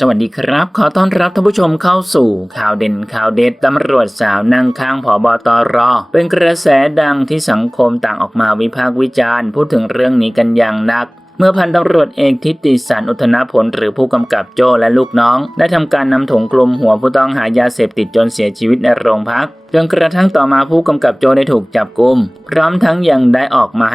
สวัสดีครับ ขอต้อนรับท่านผู้ชมเข้าสู่ข่าวเด่นข่าวเด็ดตำรวจสาวนั่งข้างผอบอตรเป็นกระแสดังที่สังคมต่างออกมาวิพากษ์วิจารณ์ พูดถึงเรื่องนี้กันอย่างนักเมื่อพันตำรวจเอกทิติสันอุทนผลหรือผู้กำกับโจ้และลูกน้อง ได้ทำการนำถุงคลุมหัวผู้ต้องหายาเสพติดจนเสียชีวิตในโรงพักจนกระทั่งต่อมาผู้กำกับโจได้ถูกจับกุม พร้อมทั้งยังได้ออกมาใ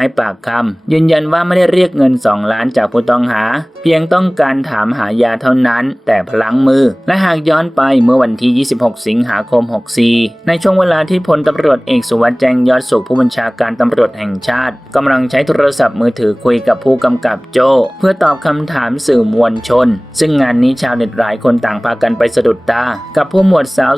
ห้ปากคำยืนยันว่าไม่ได้เรียกเงิน 2 ล้านจากผู้ต้องหา เพียงต้องการถามหายาเท่านั้น แต่พลั้งมือ และหากย้อนไปเมื่อวันที่ 26 สิงหาคม 64 ในช่วงเวลาที่พลตำรวจเอกสุวัสด์แจ้งยอดสุขผู้บัญชาการตำรวจแห่งชาติกำลังใช้โทรศัพท์มือถือคุยกับผู้กำกับโจ เพื่อตอบคำถามสื่อมวลชน ซึ่งงานนี้ชาวเน็ตหลายคนต่างพากันไปสะดุดตา กับผู้หมวดสาว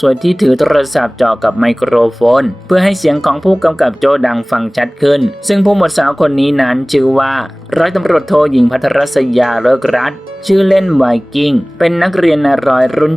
สวยที่ถือโทรศัพท์จ่อกับไมโครโฟน เพื่อให้เสียงของผู้กำกับโจดังฟังชัดขึ้น ซึ่งผู้หมดสาวคนนี้นั้นชื่อว่า ร้อยตำรวจโทหญิงพัทรศยาเลิกรัตชื่อเล่นไวกิ้ง เป็นนักเรียนนาร้อยรุ่น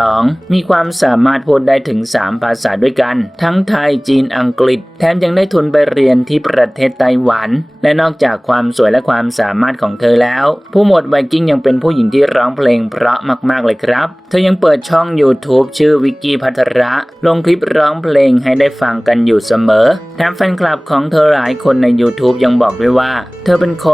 72 มีความสามารถพูดได้ถึง 3 ภาษาด้วยกัน ทั้งไทยจีนอังกฤษ แถมยังได้ทุนไปเรียนที่ประเทศไต้หวัน และนอกจากความสวยและความสามารถของเธอแล้ว ผู้หมวดไวกิ้งยังเป็นผู้หญิงที่ร้องเพลงเพราะมาก ๆ เลยครับ เธอยังเปิดช่อง YouTube ชื่อวิกกี้พัทระ ลงคลิปร้องเพลงให้ได้ฟังกันอยู่เสมอแถมแฟนคลับของเธอหลายคนใน YouTube ยังบอกด้วยว่า เธอเป็นค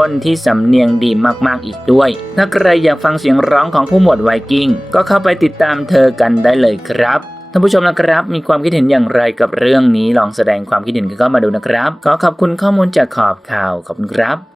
นที่สำเนียงดีมากๆอีกด้วย ถ้าใครอยากฟังเสียงร้องของผู้หมวดไวกิ้ง ก็เข้าไปติดตามเธอกันได้เลยครับท่านผู้ชมนะครับ มีความคิดเห็นอย่างไรกับเรื่องนี้ลองแสดงความคิดเห็นกันเข้ามาดูนะครับ ขอขอบคุณข้อมูลจากขอบข่าวขอบคุณครับ